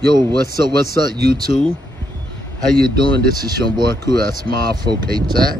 Yo, what's up? What's up, YouTube? How you doing? This is your boy Cool at Small 4K Tech,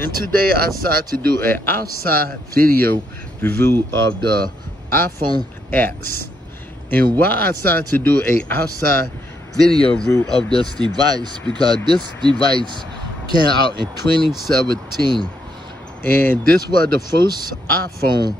and today I decided to do an outside video review of the iPhone X. And why I decided to do a outside video review of this device because this device came out in 2017, and this was the first iPhone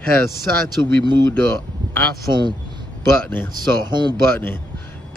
has decided to remove the iPhone button, so home button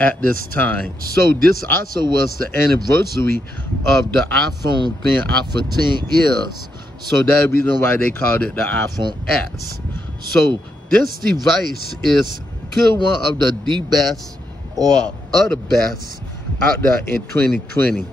at this time. So this also was the anniversary of the iPhone being out for 10 years. So that reason why they called it the iPhone X. So this device is good one of the the best or other best out there in 2020.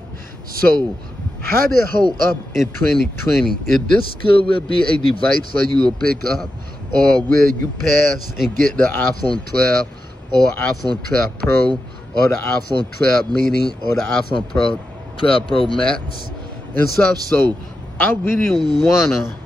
So how did it hold up in 2020? If this could will be a device for you to pick up or will you pass and get the iPhone 12 or iPhone 12 Pro or the iPhone 12 mini or the iPhone Pro 12 Pro Max and stuff. So I really wanna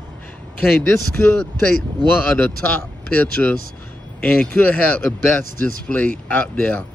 can this could take one of the top pictures and could have a best display out there.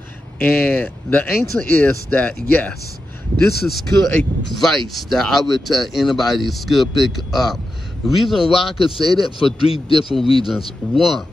And the answer is that yes, this is good advice that I would tell anybody could pick up. The reason why I could say that for three different reasons. One,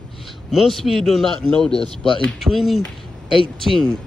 most people do not know this, but in 2018,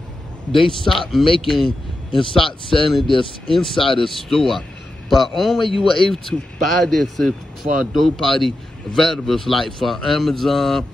they stopped making and stopped selling this inside the store. But only you were able to buy this from third party vendors like for Amazon,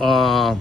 uh,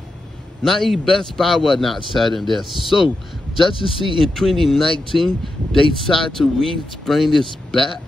not even Best Buy was not selling this. So just to see in 2019, they decided to re-bring this back.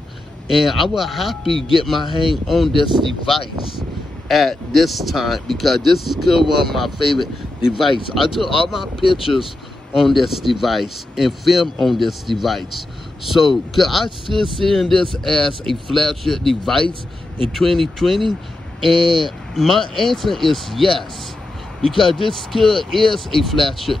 And I was happy to get my hand on this device at this time because this is still one of my favorite devices. I took all my pictures on this device and film on this device. So could I still see this as a flagship device in 2020? And my answer is yes, because this still is a flagship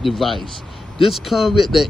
device. This comes with the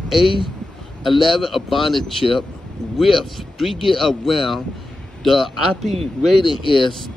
A11 Bionic chip with 3 gig of RAM. The IP rating is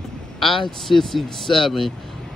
IP67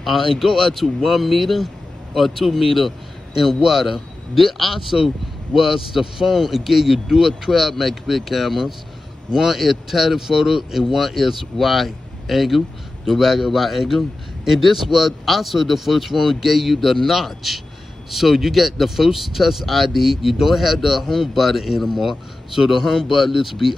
uh, and go up to 1 meter or 2 meter in water. There also was the phone gave you dual 12 megapixel cameras. One is telephoto and one is wide angle, the regular wide angle. And this was also the first phone gave you the notch. So you get the first touch ID. You don't have the home button anymore. So the home button looks be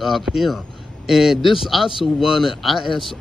up here. And this also won an iOS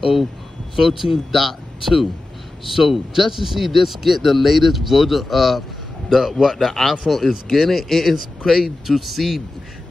14.2. So just to see this get the latest version of the what the iPhone is getting, it is crazy to see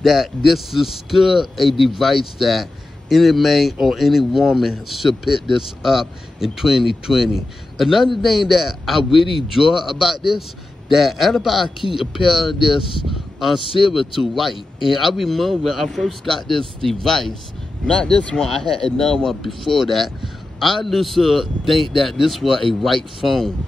that this is still a device that any man or any woman should pick this up in 2020. Another thing that I really enjoy about this, that everybody keep comparing this on silver to white. And I remember when I first got this device, not this one, I had another one before that. I used to think that this was a white phone.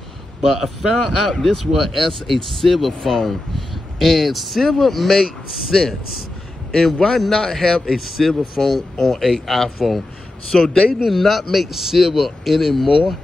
But I found out this was as a silver phone. And silver makes sense. And why not have a silver phone on a iPhone? So they do not make silver anymore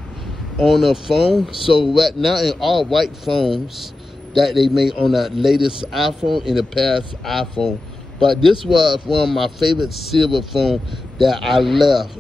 on a phone. So right now in all white phones that they made on the latest iPhone in the past iPhone. But this was one of my favorite silver phone that I love.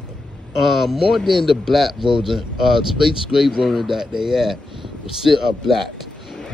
Uh, more than the black version, uh, space gray version that they had, was still a black.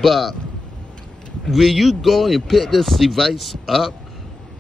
But when you go and pick this device up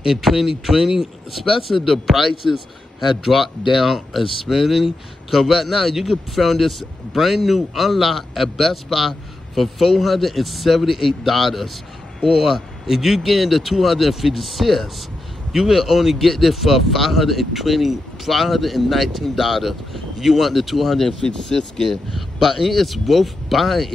in 2020, especially the prices had dropped down extremely. Because right now you can find this brand new unlock at Best Buy for $478. Or if you get into 256 you will only get this for 520 $519. You want the 256 gig. But it is worth buying it.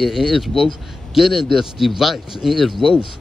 It is worth getting this device. It is worth.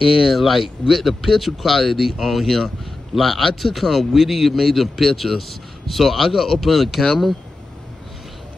And like with the picture quality on here, like I took some really amazing pictures. So I got open the camera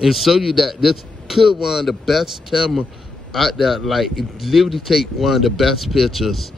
and show you that this could one of the best camera out there. Like literally take one of the best pictures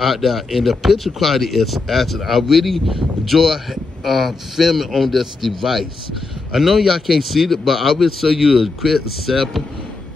out there, and the picture quality is excellent. I really enjoy uh, filming on this device. I know y'all can't see it, but I will show you a quick sample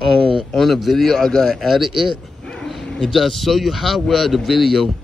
on on a video. I gotta edit it, and just show you how well the video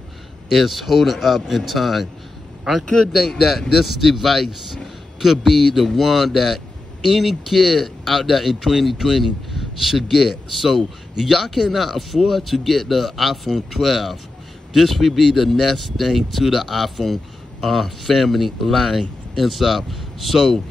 is holding up in time. I could think that this device could be the one that any kid out there in 2020 should get. So y'all cannot afford to get the iPhone 12. This will be the next thing to the iPhone uh, family line and stuff. So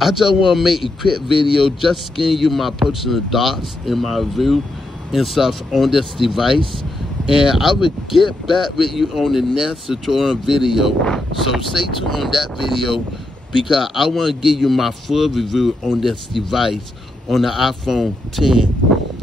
I just want to make a quick video just giving you my personal thoughts in my review and stuff on this device. And I will get back with you on the next tutorial video. So stay tuned on that video because I want to give you my full review on this device on the iPhone 10,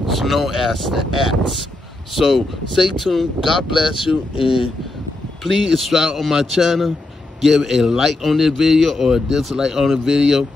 it's known as the X. So stay tuned. God bless you. And please subscribe on my channel. Give a like on this video or a dislike on the video.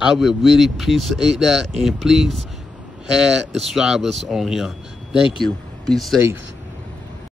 I would really appreciate that. And please have subscribers on here. Thank you. Be safe.